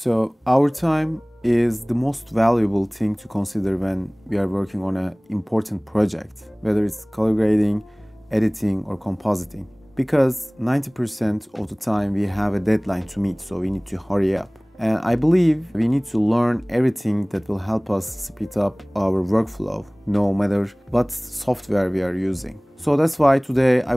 So our time is the most valuable thing to consider when we are working on an important project, whether it's color grading, editing or compositing. Because 90% of the time we have a deadline to meet, so we need to hurry up. And I believe we need to learn everything that will help us speed up our workflow, no matter what software we are using. So that's why today I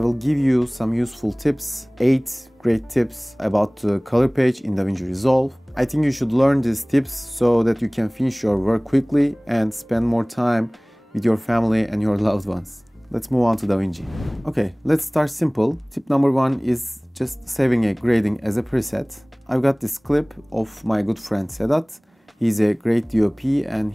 will give you some useful tips, 8 great tips about the color page in DaVinci Resolve. I think you should learn these tips so that you can finish your work quickly and spend more time with your family and your loved ones. Let's move on to DaVinci. Okay, let's start simple. Tip number one is just saving a grading as a preset. I've got this clip of my good friend Sedat. He's a great DOP and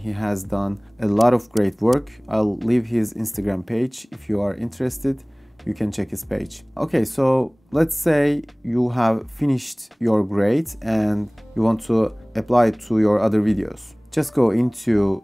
he has done a lot of great work. I'll leave his Instagram page if you are interested. You can check his page. Okay, so let's say you have finished your grade and you want to apply it to your other videos. Just go into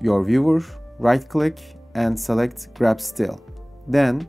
your viewer, right click and select grab still. Then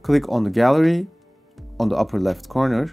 click on the gallery on the upper left corner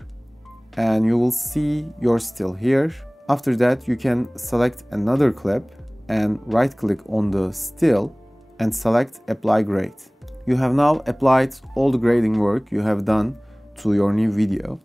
and you will see your still here. After that, you can select another clip and right click on the still and select apply grade. You have now applied all the grading work you have done to your new video.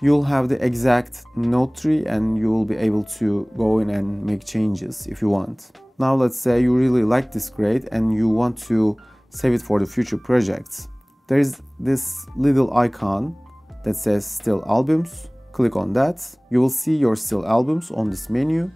You'll have the exact node tree and you will be able to go in and make changes if you want. Now let's say you really like this grade and you want to save it for the future projects. There is this little icon that says still albums click on that. You will see your still albums on this menu.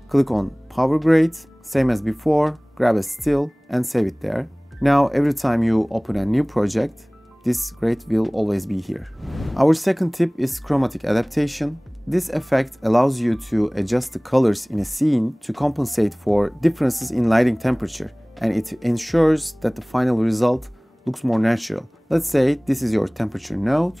Click on Power Grade, same as before, grab a still and save it there. Now every time you open a new project, this grade will always be here. Our second tip is chromatic adaptation. This effect allows you to adjust the colors in a scene to compensate for differences in lighting temperature and it ensures that the final result looks more natural. Let's say this is your temperature node.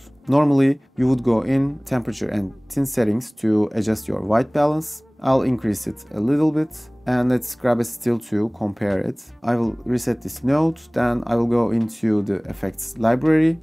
Normally, you would go in temperature and tint settings to adjust your white balance. I'll increase it a little bit and let's grab a still to compare it. I will reset this node, then I will go into the effects library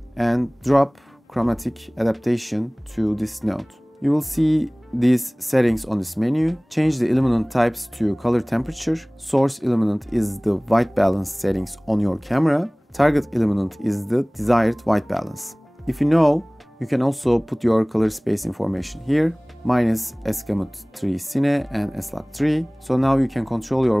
and drop chromatic adaptation to this node. You will see these settings on this menu. Change the illuminant types to color temperature. Source illuminant is the white balance settings on your camera target illuminant is the desired white balance. If you know, you can also put your color space information here, minus S-Gamut 3 Cine and S-Log 3. So now you can control your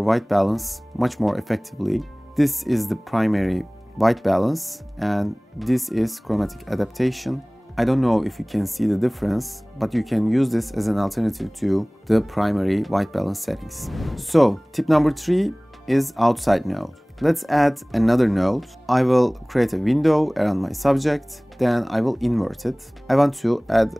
white balance much more effectively. This is the primary white balance and this is chromatic adaptation. I don't know if you can see the difference, but you can use this as an alternative to the primary white balance settings. So tip number three is outside node. Let's add another node. I will create a window around my subject, then I will invert it. I want to add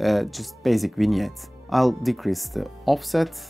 a just basic vignette. I'll decrease the offset.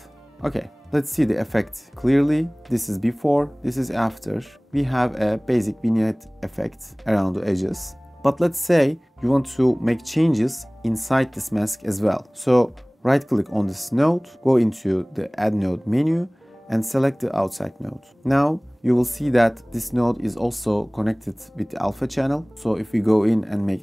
Okay, let's see the effect clearly. This is before, this is after. We have a basic vignette effect around the edges. But let's say you want to make changes inside this mask as well. So right click on this node, go into the add node menu and select the outside node. Now you will see that this node is also connected with the alpha channel. So if we go in and make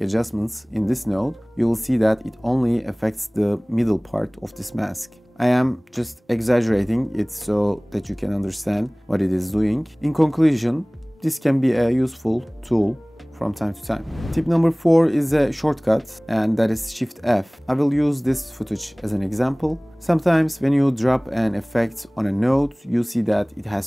adjustments in this node, you will see that it only affects the middle part of this mask. I am just exaggerating it so that you can understand what it is doing. In conclusion, this can be a useful tool from time to time. Tip number four is a shortcut and that is Shift F. I will use this footage as an example. Sometimes when you drop an effect on a node, you see that it has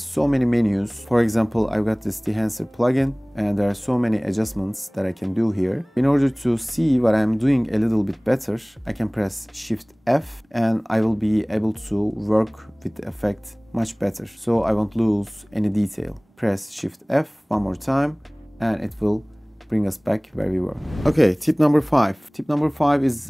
so many menus. For example, I've got this Dehancer plugin and there are so many adjustments that I can do here. In order to see what I'm doing a little bit better, I can press Shift F and I will be able to work with the effect much better. So I won't lose any detail. Press Shift F one more time and it will bring us back where we were. Okay, tip number five. Tip number five is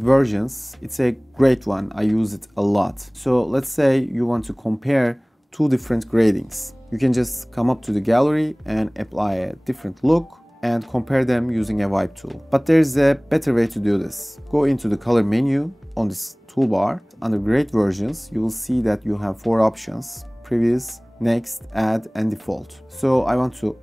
versions. It's a great one. I use it a lot. So let's say you want to compare two different gradings. You can just come up to the gallery and apply a different look and compare them using a wipe tool. But there's a better way to do this. Go into the color menu on this toolbar. Under grade versions, you will see that you have four options. Previous, next, add and default. So I want to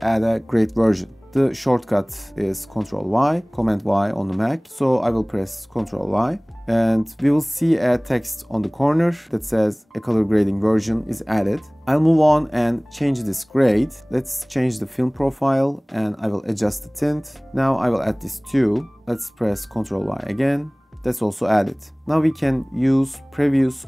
add a grade version. The shortcut is Ctrl Y, Command Y on the Mac. So I will press Ctrl Y and we will see a text on the corner that says a color grading version is added. I'll move on and change this grade. Let's change the film profile and I will adjust the tint. Now I will add this too. Let's press Ctrl Y again that's also added. Now we can use previous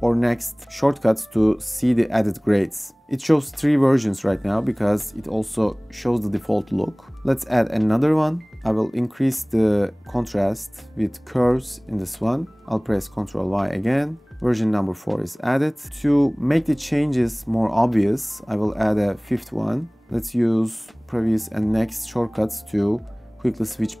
or next shortcuts to see the added grades. It shows three versions right now because it also shows the default look. Let's add another one. I will increase the contrast with curves in this one. I'll press Ctrl Y again. Version number 4 is added. To make the changes more obvious, I will add a fifth one. Let's use previous and next shortcuts to quickly switch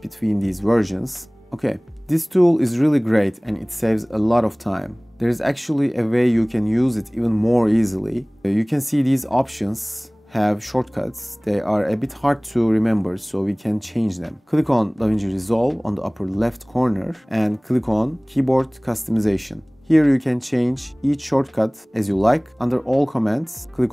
between these versions. Okay, this tool is really great and it saves a lot of time. There is actually a way you can use it even more easily. You can see these options have shortcuts. They are a bit hard to remember, so we can change them. Click on DaVinci Resolve on the upper left corner and click on Keyboard Customization. Here you can change each shortcut as you like. Under all commands, click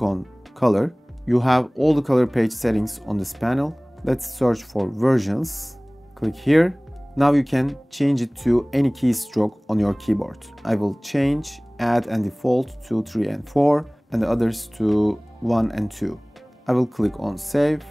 on Color. You have all the color page settings on this panel. Let's search for versions. Click here now you can change it to any keystroke on your keyboard. I will change add and default to 3 and 4 and the others to 1 and 2. I will click on save.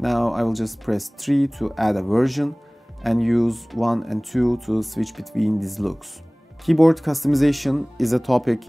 Now I will just press 3 to add a version and use 1 and 2 to switch between these looks. Keyboard customization is a topic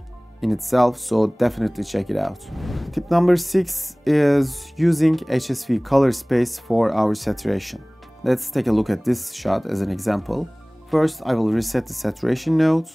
in itself, so definitely check it out. Tip number 6 is using HSV color space for our saturation. Let's take a look at this shot as an example. First, I will reset the saturation node.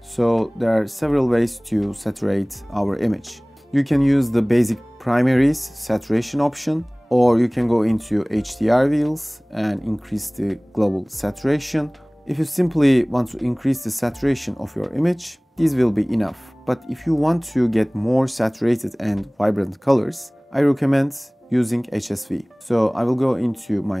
So there are several ways to saturate our image. You can use the basic primaries saturation option or you can go into HDR wheels and increase the global saturation. If you simply want to increase the saturation of your image, this will be enough. But if you want to get more saturated and vibrant colors, I recommend using HSV. So I will go into my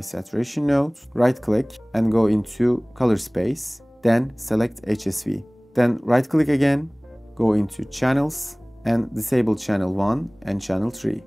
saturation node, right click and go into color space, then select HSV. Then right click again, go into channels and disable channel 1 and channel 3.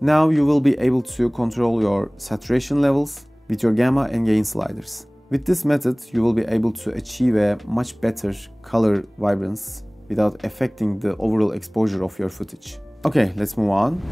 Now you will be able to control your saturation levels with your gamma and gain sliders. With this method, you will be able to achieve a much better color vibrance without affecting the overall exposure of your footage. Okay, let's move on.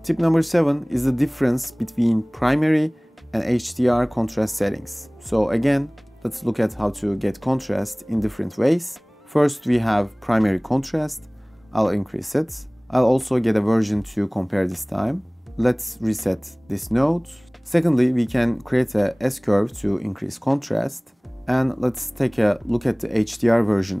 Tip number seven is the difference between primary and HDR contrast settings. So again, let's look at how to get contrast in different ways. First, we have primary contrast. I'll increase it. I'll also get a version to compare this time. Let's reset this node. Secondly, we can create a S-curve to increase contrast. And let's take a look at the HDR version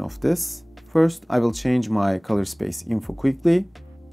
of this. First, I will change my color space info quickly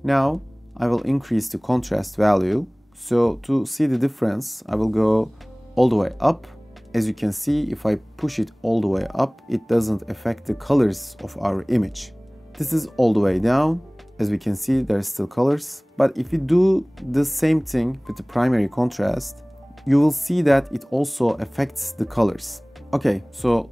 now I will increase the contrast value. So to see the difference, I will go all the way up. As you can see, if I push it all the way up, it doesn't affect the colors of our image. This is all the way down. As we can see, there are still colors. But if you do the same thing with the primary contrast, you will see that it also affects the colors. Okay, so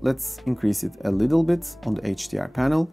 let's increase it a little bit on the HDR panel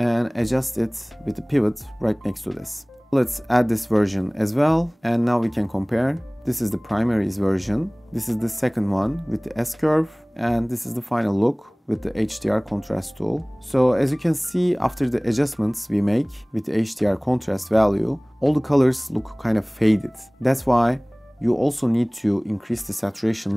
and adjust it with the pivot right next to this. Let's add this version as well and now we can compare. This is the primaries version. This is the second one with the S-curve and this is the final look with the HDR contrast tool. So as you can see after the adjustments we make with the HDR contrast value, all the colors look kind of faded. That's why you also need to increase the saturation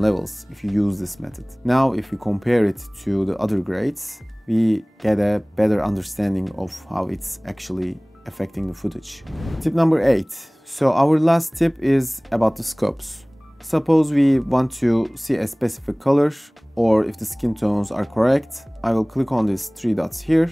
levels if you use this method. Now if we compare it to the other grades, we get a better understanding of how it's actually affecting the footage. Tip number eight. So our last tip is about the scopes. Suppose we want to see a specific color or if the skin tones are correct, I will click on these three dots here.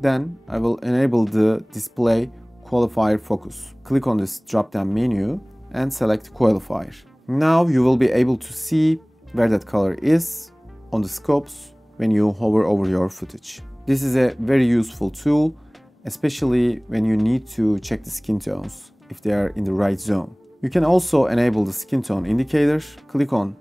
Then I will enable the display qualifier focus. Click on this drop down menu and select qualifier. Now you will be able to see where that color is on the scopes when you hover over your footage. This is a very useful tool, especially when you need to check the skin tones if they are in the right zone. You can also enable the skin tone indicator, click on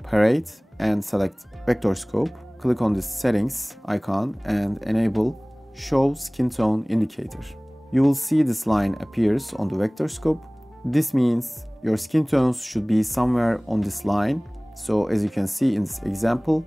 Parade and select Vector Scope. Click on the settings icon and enable Show Skin Tone Indicator. You will see this line appears on the vector scope. This means your skin tones should be somewhere on this line So as you can see in this example,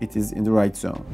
it is in the right zone.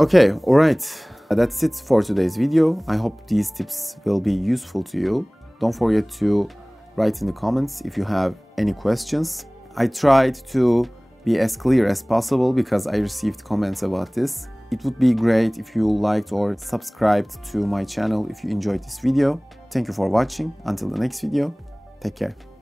Okay, all right. That's it for today's video. I hope these tips will be useful to you. Don't forget to write in the comments if you have any questions. I tried to be as clear as possible because I received comments about this. It would be great if you liked or subscribed to my channel if you enjoyed this video. Thank you for watching. Until the next video, take care.